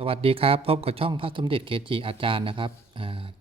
สวัสดีครับ พบกับช่องพระสมเด็จเกจิอาจารย์นะครับ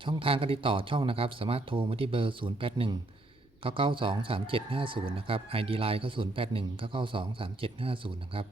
ช่องทางการติดต่อช่องนะครับ สามารถโทรมาที่เบอร์ 0 8 1 9 9 2 3 7 5 0 นะครับ ID Line ก็ 0 8 1 9 9 2 3 7 5 0 นะครับ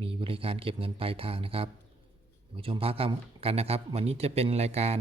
มีบริการเก็บเงินปลายทางนะครับมาชมพักกันนะครับ วันนี้จะเป็นรายการ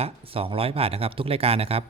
ละ 200 บาทนะครับ ทุกรายการนะครับ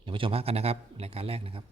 เดี๋ยวมาชมพักกันนะครับ รายการแรกนะครับ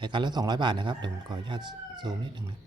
รายการละ 200 บาทนะครับเดี๋ยวผมขออนุญาตซูมนิดนึงนะ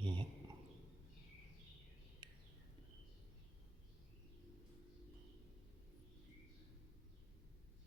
นี่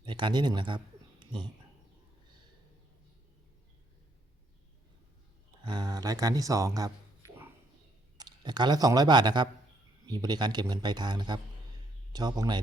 รายการที่หนึ่งนะครับนี่รายการที่สองครับรายการละสองร้อยบาทนะครับ มีบริการเก็บเงินปลายทางนะครับ ชอบของไหน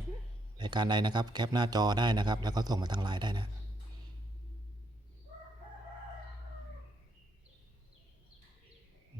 รายการใดนะครับ แคปหน้าจอได้นะครับ แล้วก็ส่งมาทางไลน์ได้นะ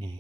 นี่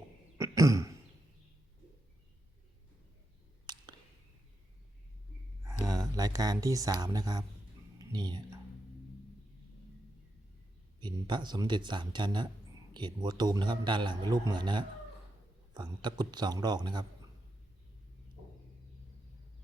รายการที่สามนะครับ นี่เป็นพระสมเด็จสามชั้นนะเกศบัวตูมนะครับ ด้านหลังเป็นรูปเหมือนนะฝังตะกุดสองดอกนะครับ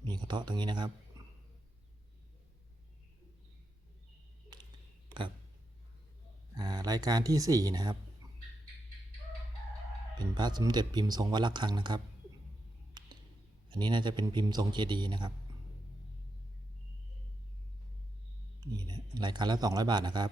มีกระเทาะตรงนี้นะครับครับรายการที่สี่นะครับ เป็นพระสมเด็จพิมพ์ทรงวัดระฆังนะครับ อันนี้น่าจะเป็นพิมพ์ทรงเจดีย์นะครับ นี่นะ รายการละสองร้อยบาทนะครับ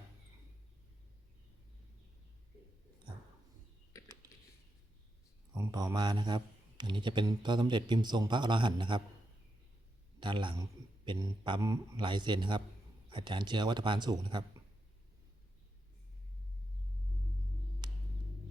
ของต่อมานะครับ อันนี้จะเป็นพระสมเด็จพิมพ์ทรงพระอรหันต์นะครับ ด้านหลังเป็นปั๊มลายเซ็นนะครับ อาจารย์เชื้อวัฒพานสูงนะครับ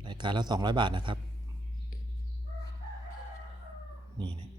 รายการละสองร้อยบาทนะครับ นี่นะ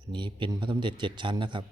อันนี้เป็นพระสมเด็จเจ็ดชั้นนะครับ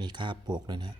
มีค่าบปวกเลยนะ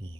นี่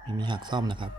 ไม่มีหักซ่อมนะครับ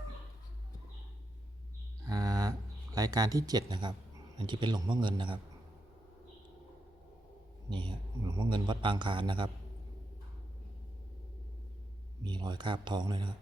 รายการที่ 7 นะครับอันที่เป็นหลวงพ่อเงินนะครับ นี่ฮะหลวงพ่อเงินวัดปางคารนะครับ มีรอยคราบทองเลยนะครับ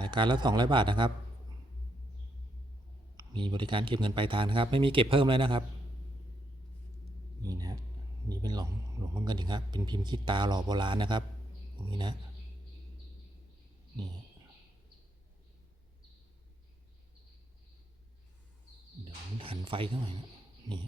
รายการละ200 บาทนะครับ มีบริการเก็บเงินปลายทางนะครับ ไม่มีเก็บเพิ่มแล้วนะครับ นี่นะนี่เป็นหลงหลงพ่อเงินถึงครับ เป็นพิมพ์คิดตาหล่อโบราณนะครับ ตรงนี้นะ นี่เดี๋ยวหันไฟเข้าหน่อยนะนี่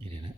นี่เดี๋ยวนะ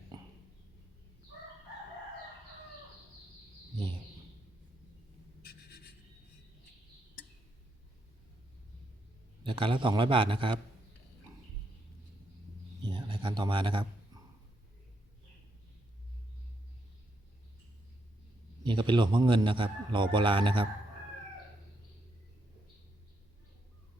นี่ รายการละสองร้อยบาทนะครับนี่นะรายการต่อมานะครับ นี่ก็เป็นหลวงพ่อเงินนะครับ หล่อโบราณนะครับ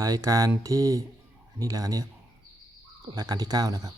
รายการที่นี่รายการเนี้ยรายการที่เก้านะครับ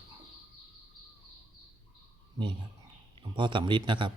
นี่ครับหลวงพ่อสำริดนะครับ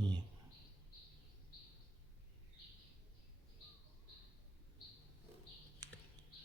นี่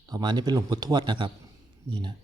ต่อมานี่เป็นหลวงปู่ทวดนะครับ นี่นะ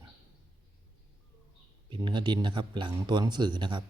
เป็นเนื้อดินนะครับ หลังตัวหนังสือนะครับ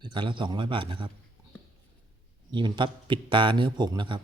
รายการละสองร้อยบาทนะครับ นี่เป็นปั๊บปิดตาเนื้อผงนะครับ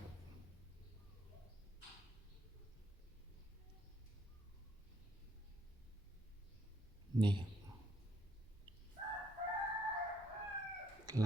นี่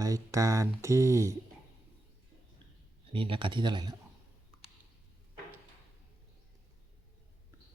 รายการที่ นนี้รายการที่เท่าไหร่แล้ว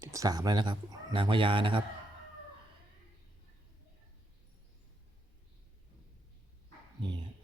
สิบสามเลยนะครับ นางพญานะครับนี่ฮะ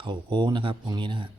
เข่าโค้งนะครับ ตรงนี้นะครับ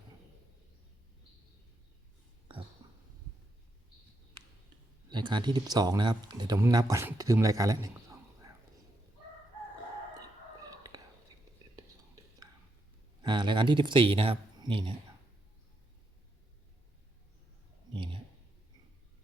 รายการที่สิบสองนะครับ เดี๋ยวผมนับก่อนลืมรายการแล้วหนึ่งสองสามสี่ห้าหกเจ็ดแปดเก้า อ่า รายการที่สิบสี่นะครับ นี่เนี่ยนี่เนี่ย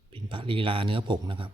เป็นพระลีลาเนื้อผงนะครับ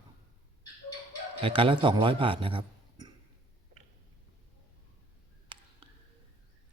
รายการละสองร้อยบาทนะครับ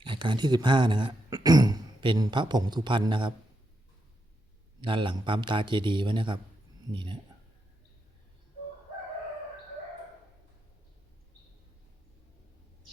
รายการที่สิบห้านะฮะเป็นพระผงสุพรรณนะครับ ด้านหลังปั๊มตาเจดีไว้นะครับ นี่นะ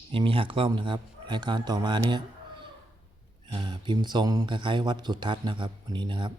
ไม่มีหักซ่อมนะครับ รายการต่อมาเนี่ย พิมพ์ทรงคล้ายๆ วัดสุทัศน์นะครับวันนี้นะครับ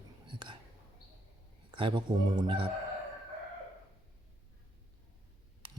คล้ายพระครูมูลนะครับ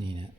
นี่นะ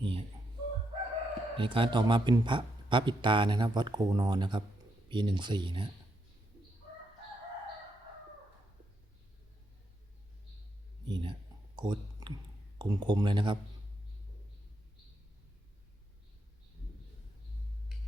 นี่ฮะรายการต่อมาเป็นพระพระปิตานะครับ วัดโคนอนนะครับ ปีหนึ่งสี่นะนี่นะ โคตรคมๆเลยนะครับ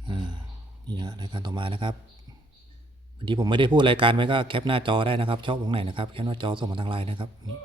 อ่านี่นะรายการต่อมานะครับวันนี้ผมไม่ได้พูดรายการไว้ก็แคปหน้าจอได้นะครับชอบตรงไหนนะครับแคปหน้าจอส่งมาทางไลน์นะครับนี่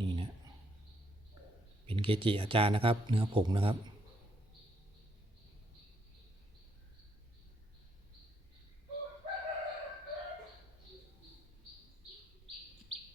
นี่นะเป็นเกจิอาจารย์นะครับ เนื้อผงนะครับ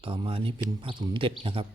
ต่อมานี่เป็นพระสมเด็จนะครับ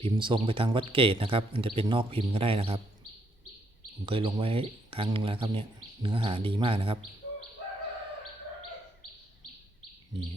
พิมพ์ทรงไปทางวัดเกตนะครับ มันจะเป็นนอกพิมพ์ก็ได้นะครับ ผมเคยลงไว้ครั้งแล้วครับเนี่ยเนื้อหาดีมากนะครับนี่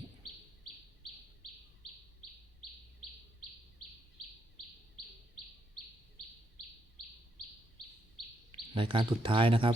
รายการสุดท้ายนะครับ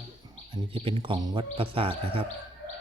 อันนี้จะเป็นของวัดประสาทนะครับ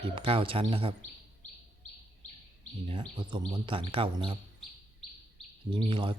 พิมพ์เก้าชั้นนะครับ นะผสมบนฐานเก่านะครับ อันนี้มีรอย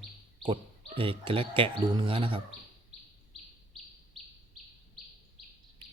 กดเอกและแกะดูเนื้อนะครับ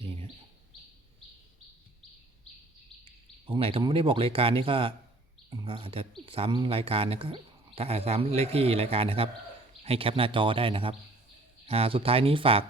นี่นะองไหนทำไม่ได้บอกรายการนี้ก็อาจจะซ้ำรายการนะก็ถ้าอาจซ้ำเลขที่รายการนะครับ ให้แคปหน้าจอได้นะครับอ่าสุดท้ายนี้ฝาก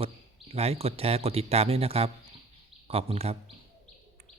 กดไลค์ กดแชร์ กดติดตามด้วยนะครับ ขอบคุณครับ